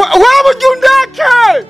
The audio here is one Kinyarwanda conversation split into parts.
waba ujya undeke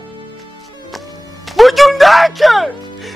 ujya undeke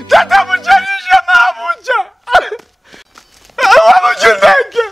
tatamucanisha mabuja waba ujya undeke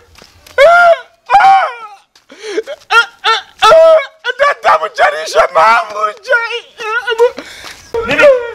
tatamucanisha mabuja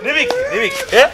nibiki nibiki eh?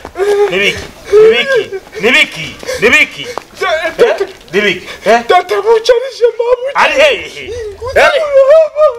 Nibiki nibiki nibiki nibiki eh? Nibiki eh? Tatamucanisha mabuja ari hehe ari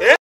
eh?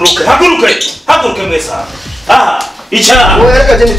Haguruke haguruke haguruke mwesa aha icara wowe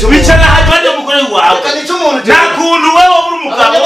wicara hajya wajya umugore wawe nta kuntu wewe uri umugabo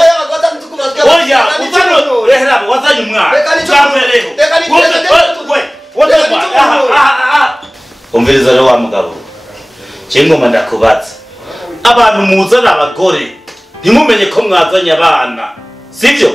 oya uzano rehera wazanye umwana ni cyo umviriza rero wa mugabo cyengoma ndakubaza abantu muzana abagore ntimumenye ko mwazanye abana sibyo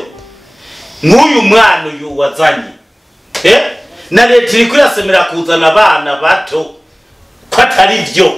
nk'uyu mwana uyu wazanye eh? Na leta iri kuyasemera kuzana abana bato ko atari byo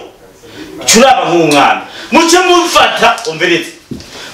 curaba nk'umwana. Muce mufata umviriza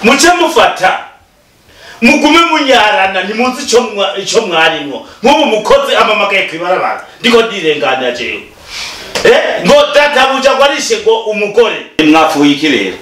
muce mufata. Mugume munyarana ntimuzi ico mwarimwo. Nk'ubu mukozi amamagaye kwibarabara. Ndiko ndirenganira jewe. Eh, ngo databuja ngo arishe ngo umugore. Mwapfuye iki rero?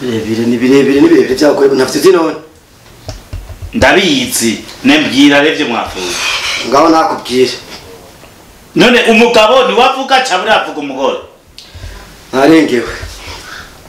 Birebire ni birebire ni birebire. Byakore ntafite uzi none ndabizi nembwira revye mwapfuye. Ngaho nakubwire. None umugabo niwavuga caburi avuga umugore? Ntarengewe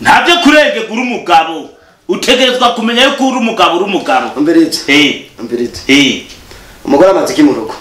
ntavyo kurengega uri umugabo. Utegerezwa kumenya yuko uri umugabo uri umugabo. Umberetse Eh, umberetse eh. umugore amaze iki mu rugo?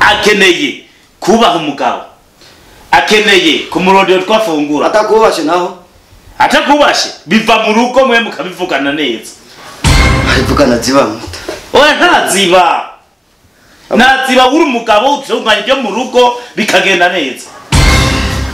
Akeneye kubaha umugabo. Akeneye kumurondera twafungura. Atakubashe naho? Atakubashe. Biva mu rugo mwe mukabivugana neza. Arivugana zibamo oya ntaziba ntaziba uri umugabo utunganya ibyo mu rugo bikagenda neza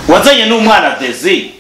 wazanye n'umwana dezi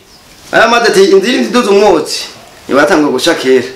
aya maze ati inzu irindi iduze umwotsi ntibatanguye guca kera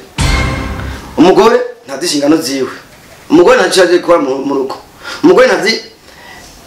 umugore ntazi inshingano ziwe umugore ntazi icyo agiye gukora mu mu rugo umugore ntazi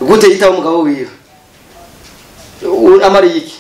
gute yitaho umugabo wiwe. U- amariye iki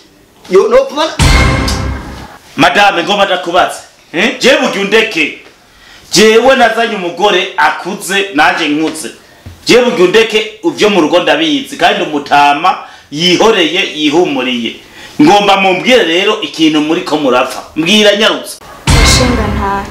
yo nopfa madame ngoma ndakubaza eh? jewe burya undeke jewe nazanye umugore akuze nanje nkuze jewe undeke ivyo mu rugo ndabizi kandi umutama yihoreye yihumuriye. Ngomba mumbwire rero ikintu muri ko murapfa. Mbwira nyarutse Mushinga nta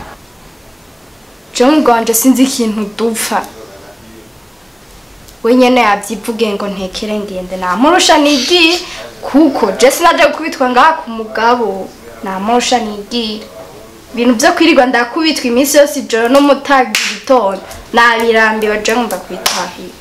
John Gwanje sinzi ikintu dupfa. We nyene yavyivuge ngo ntekere ngende. Namurusha nigiye kuko je sinaje gukubitwa ngaha ku mugabo namurusha nigiye ibintu vyo kwirirwa ndakubitwa iminsi yose ijoro n'umutaga igitondo. Nabirambiwe je ngomba kwitahira.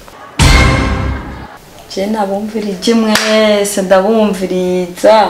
Je nabumvirije mwese ndabumviriza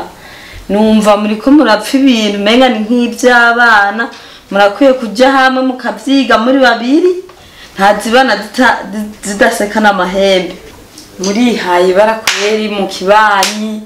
numva muriko murapfa ibintu umenga ni nk'ivy'abana murakwiye kuja hamwe mukavyiga muri babiri. Ntazibana zita- zi- zidasekana amahembe murihaye barakweri mu kibanyi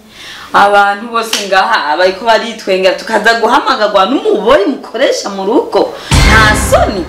abantu bose ngaha bariko baritwengera tukaza guhamagarwa n'umubori mukoresha mu rugo. Nta soni.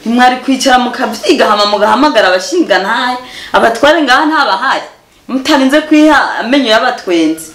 Ntimwari kwicara mukavyiga hama mugahamagara abashingantahe abatware ngaha ntabahari. Mutarinze kwiha amenyo y'abatwenzi.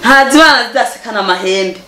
Ntazibana zidasekana amahembe.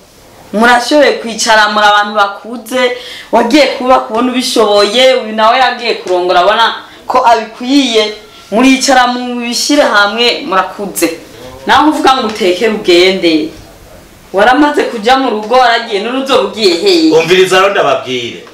Murashoboye kwicara muri abantu bakuze wagiye kuba kubona ubishoboye uyu nawe yagiye kurongora abona ko abikwiye. Muricara mubishyire hamwe murakuze. Nawe uvuga ngo utekere ugende waramaze kujya mu rugo waragiye n'uruzo ugiye heye umviriza rero ndababwire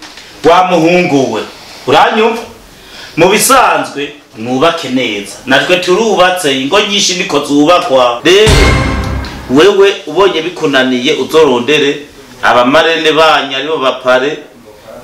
wa muhungu we uranyumva? Mu bisanzwe mwubake neza. Natwe turubatse ingo nyinshi niko zubakwa. Rero wewe ubonye bikunaniye uzorondere abamarene banyu ari bo bapare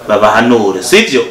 babahanure sivyo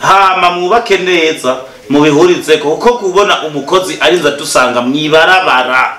hama mwubake neza mubihurize kuko kubona umukozi arinze adusanga mwibarabara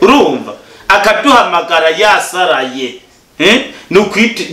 urumva akaduhamagara yasaraye. Eh? ni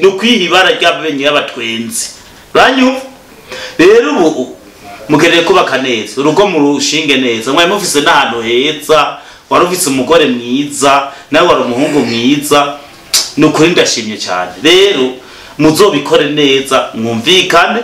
ukwiha ibara ry'abenye y'abatwenzi. Uranyumva rero ubu mukeneye kubaka neza. Urugo murushinge neza. Mwari mufise n'ahantu heza. Wari ufise umugore mwiza. Nawe wari umuhungu mwiza. Ni ukuri ndashimye cyane. Rero muzobikore neza. Mwumvikane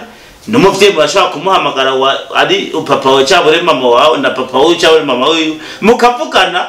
n'umuvyeyi murashobora kumuhamagara ari papa wawe cyangwa mama wawe na papa wawe cyangwa mama wiwe. Mukavugana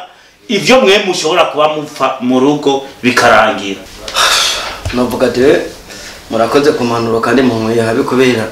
ivyo mwe mushobora kuba mupfa mu rugo bikarangira. Navuga ati "Eh, murakoze ku mpanuro kandi munyweye habi kubera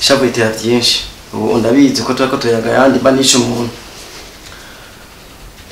ishavu ritera byinshi. Ubu ndabizi ko turako tuyaga yandi mba nishe umuntu.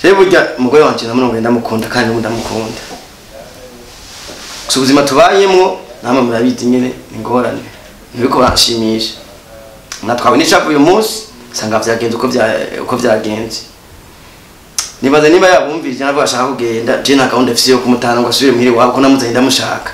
Rero burya umugore wanje namwe ngo ndamukunda kandi n'ubu ndamukunda. Gusa ubuzima tubayemwo namwe murabizi nyine ni ingorane ntibiko banshimisha. Natwawe n'ishavu uyu munsi nsanga vyagenze uko vyagenze. Nibaza niba yabumvise nabwo ashaka kugenda. Je nta gahunda mfise yo kumutana ngo asubire muhira iwabo ko namuzanye ndamushaka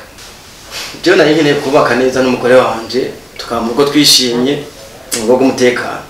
jewe nari nkeneye kubaka neza n'umugore wanje tukaba mu rugo twishimye mu rugo rw'umutekano.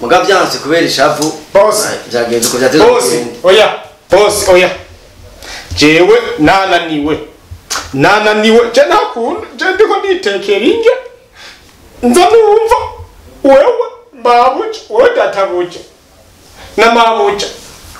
Muga vyanse kubera ishavu Boss. vyagenze uko kugenda. Oya. Bosi oya. Jewe nananiwe. Nananiwe. Je ntakunda je ndiko nitekera inge nza numva wewe mabuja wewe databuja na mabuja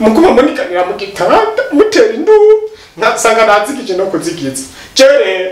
muguma muniganira mu gitanda mutera induru nkasanga nazigije no kuzigiza je rero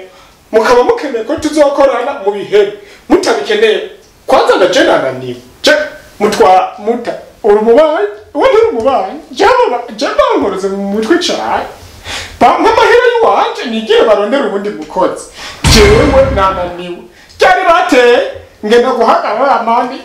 mukaba mukeneye ko tuzokorana mu bihe. Mutabikeneye kwanza ndaje nananiwe je mutwa muta uri umubanyi uwo nturi umubanyi je bankoroze mu mutwe cane bampa amahera y'iwanje nigiye barondera ubundi mukozi. Jewe nananiwe ryari bateye ngenda guhagarara amandi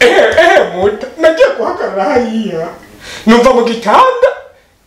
ehe ehe muta nagiye guhagarara hariya numva mu gitanda.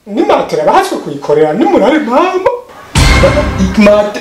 N'imatera baswe kuyikorera n'umurare mama. Imate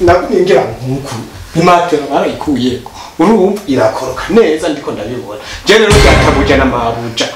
nabwingira nkuku. Imatera barayikuyeko. Urumva irakoroka neza ndiko ndabibona. Je rero ryatabuja na mabuja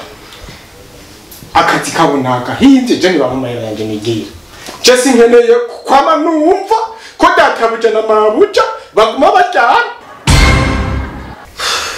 akazi kabo nagahinze je niba mama yanjye nigira. Je sinkeneye kwama numva ko databuja na mabuja baguma bajyana.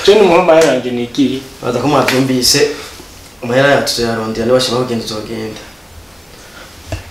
Je ni mama yanjye nigira. Mwavyumvise amahera yacu tuyarondera niba bashaka kugenda tuzogenda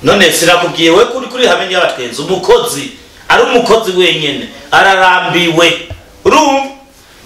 none sirakubwiye we kuri kuri hamwe y'abatwenzi umukozi ari umukozi wenyene ararambiwe.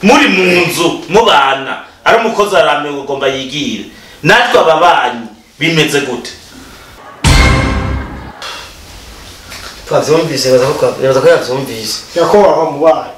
Muri mu nzu mubana ari umukozi ararambiwe ugomba yigire. Natwe ababanyi bimeze gute? Twavyumvise baza ko yavyumvise nyakubahwa mubaye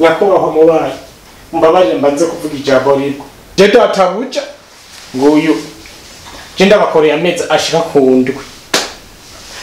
nyakubahwa mubaye mbabaje mbanze kuvuga ijambo rimwe je databuja nguyu. Je ndabakoreye amezi ashika ku ndwi.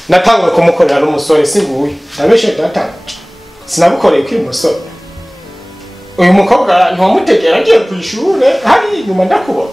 Natanguye kumukorera n'umusore si nguyu. Ndabeshe databuja sinabukoreye kuri musore. Uyu mukobwa ntiwamutegera agiye ku ishure hari inyuma ndakubona.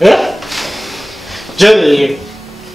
Eh? Je rero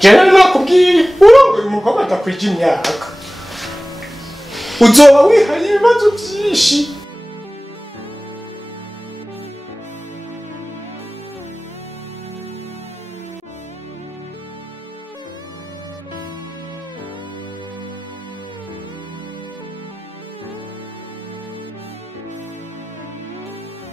je rero nakubwiye urongoye umukobwa atakwija imyaka. Uzoba wihariye ibibazo byinshi.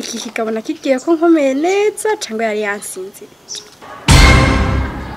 Iki kigabo nakibwiye ko nkomeye neza cyangwa yari yansinzirije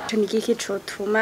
icyo ni igiki cotuma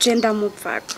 je ndamuvaga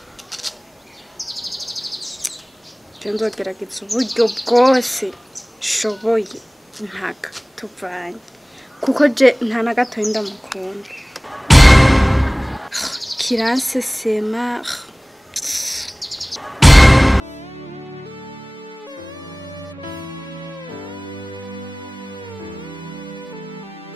je nzogerageza uburyo bwose shoboye mpaka tuvanye. Kuko je nta na gatoya ndamukunda kiransesema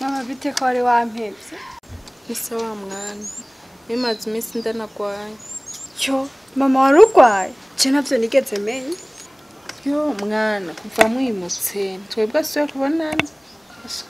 mama bite ko wari wampevye ese wa mwana bimaze iminsi ndanagwaye yo mama wari urwaye navyo nigeze menya yo mwana kuva mwimutse twebwe asuye kubonana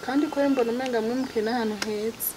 kandi kore mbona umenga mwimukiye n'ahantu heza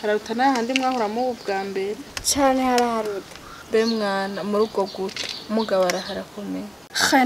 hararuta n'ahandi mwahora mubu bwa mbere cane haraharuta be mwana muri ubwo gute umugabo araharakomeye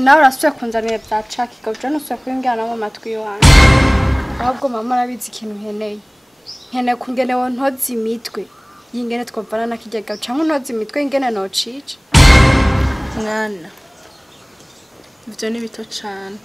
nawe urasubiye kunzanira vya cakiko je nusubiye kubimbwira mu matwi iwanje ahubwo mama arabizi ikintu nkeneye. Nkeneye kungene wo ntoza imitwe yingene twovana na kirya gabo canke ntoza imitwe yingene nocica mwana ivyo ni bito cane.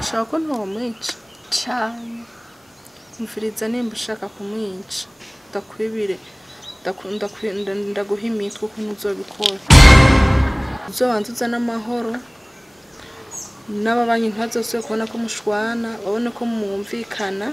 Ushaka ko ntomwica cane. Mviriza nimba ushaka kumwica ndakwibire. Ndaguha imitwe ukuntu uzobikora. Uzobanza uzane amahoro n'ababanyi ntibazosubire kubona ko mushwana babone ko mwumvikana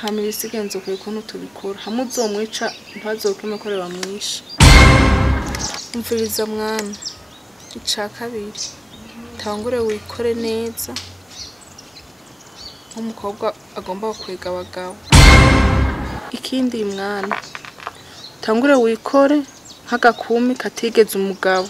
hama ibisigaye nzokwiye ukuntu tubikora. Hamwe uzomwica ntibazokime ko ari bamwishe umviriza mwana ica kabiri tangure wikore neza nk'umukobwa agomba gukwega abagabo. Ikindi mwana tangure wikore nk'agakumi katigeze umugabo.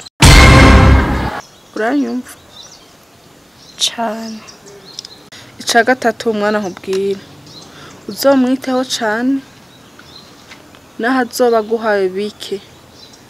Uranyumva? Cane. Ica gatatu umwana nkubwira uzomwiteho cane? Naho azoba aguhaye bike.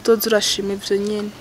Uzoza urashima ivyo nyene.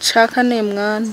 Ica kane mwana.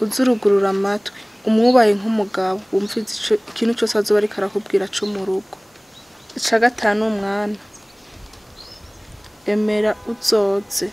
Uze urugurura amatwi. Umwubahe nk'umugabo. Wumvize ikintu cose azoba ariko arakubwira co mu rugo. Ica gatanu mwana emera uzoze.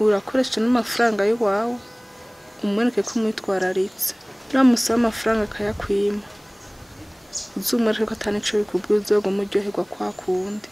Urakoresha n'amafaranga y'iwawe umwereke ko umwitwararitse. Namusaba amafaranga akayakwima. Uzumwereke ko atani ico bikubwiye uzoga umuryoherwa kwa kundi.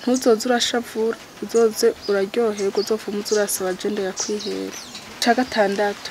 Ntuzoze urashavura. Uzoze uraryoherwa uzovuma uza urasaba agenda yakwihera. Ica gatandatu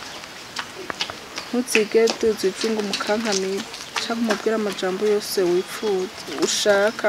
ntuzige duza ijungu umukankamira canke umubwire amajambo yose wifuza ushaka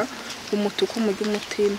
umutuku umurya umutima.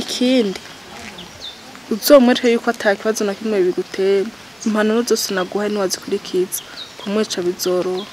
Ikindi uzomwereke yuko ata kibazo na kimwe bigutera impanuro zose naguhaye niwazikurikiza kumwica bizoroha.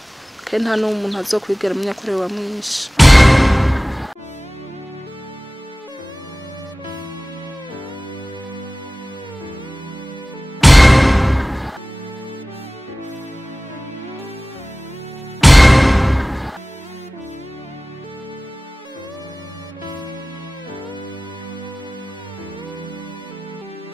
Kandi nta n'uwo umuntu azokwigera amenya ko ari we wamwishe.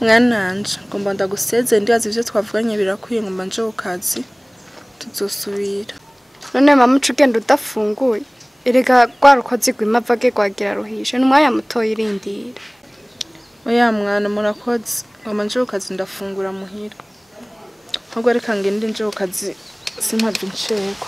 Mwananje ngomba ndaguseze ndibaza ivyo twavuganye birakwiye ngomba nje ku kazi. Tuzosubira. None mama uca ugenda udafunguye. Erega rwa rukozi rw'imava ge rwagira ruhishe. Ni umwanya mutoya irindira. Oya mwana murakoze. Ngomba nje ku kazi ndafungura muhira. Ahubwo reka ngende nje ku kazi simpave incego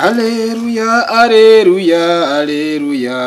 Aleluya, aleluya, aleluya.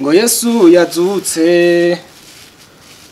Ngo Yesu yazutse,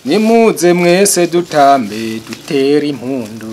nimuze mwese dutambe dutere impundu.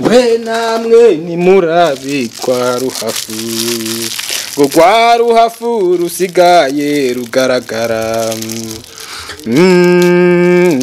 We namwe nimurabikwa ruhafu, ngo rwa ruhafu rusigaye rugaragara. Mm,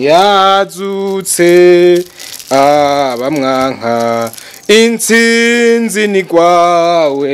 yazutse abamwanka insinzini kwawe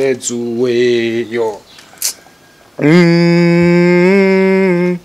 yetsuweyo mm,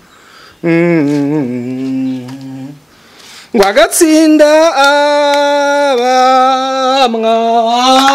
mm, wakatsinda abamngana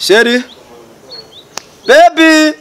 Sherry, baby.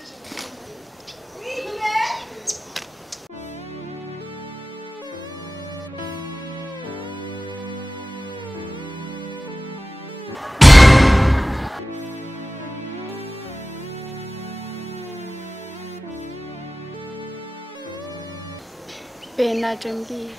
贝纳争毕。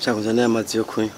下工作累吗？只有困。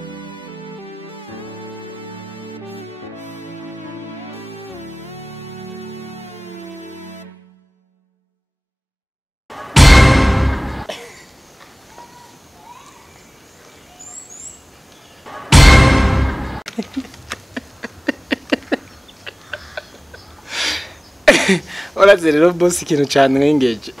uraze rero bosi ikintu canwengeje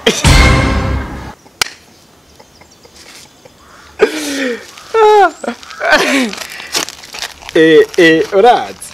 eh eh urazi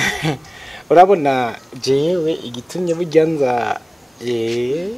urabona jewe igitumye burya nza eh.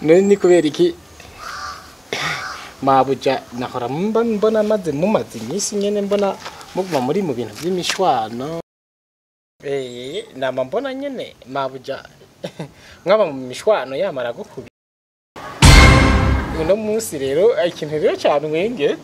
None ni kubera iki? Mabuja nahora mbona maze mumaze iminsi nyene mbona muguma muri mu bintu by'imishwano. Nama mbona nyene? Mabuja. Mwaba mu mishwano yamara gukubi uno munsi rero ikintu rero cyane umwengeje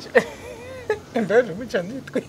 ndaje muca nitwe.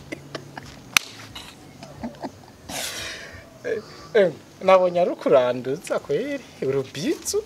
Eh, eh, nabonye ari ukuranduza kweri. Urubitsu.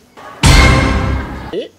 Eh,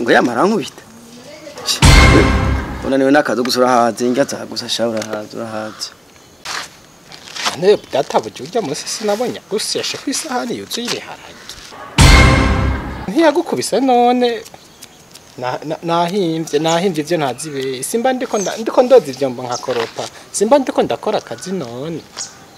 ngo yamara nkubita. Unaniwe n'akazi gusa urahaze njya gusa sha urahaze urahaze ane databuja ujya munsi sinabonye. Guseshe ku isahani yuzuye ibiharage. Ntiyagukubise none. Na- na- nahimbye nahimbye ibyo ntazibe simba ndiko ndoza ivyombo nkakoropa. Simba ndiko ndakora akazi none.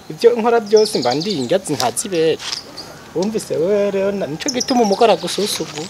Ibyo nkora byose mba ndi ingazi ntazibere. Wumvise wewe rero nico gituma umugore agususugu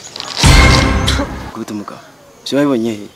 kubita umugabo. Sio babibonye he?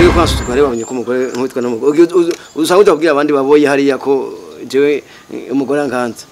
Uje kwa sutu kare babonye ko umugore nkubitwa n'umugore usanga ujya kubwira abandi baboye hariya ko jewe umugore anganza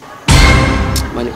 mani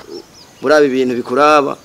murabe ibintu bikuraba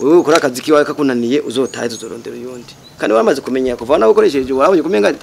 wowe ukora akazi kiwawe kakunaniye uzotahe tuzorondera uyundi kandi wamaze kumenya kuva nawe ukoresheje warabonye kumenga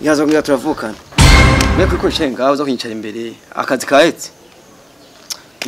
yaza kumbwira turavukana mwe kwikoresha ngaho uza kunyicara imbere akazi kahetse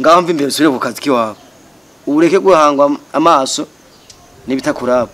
ngaho mva imbere usubire ku kazi kiwawe ureke guhangwa amaso n'ibitakuraba.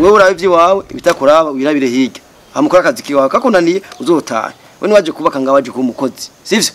Wowe urabe iby'iwawe ibitakuraba wirabire hirya. Hamukora akazi kiwawe kakunaniye uzotahe we niwaje kubaka ngaho waje kuba umukozi. Sivyo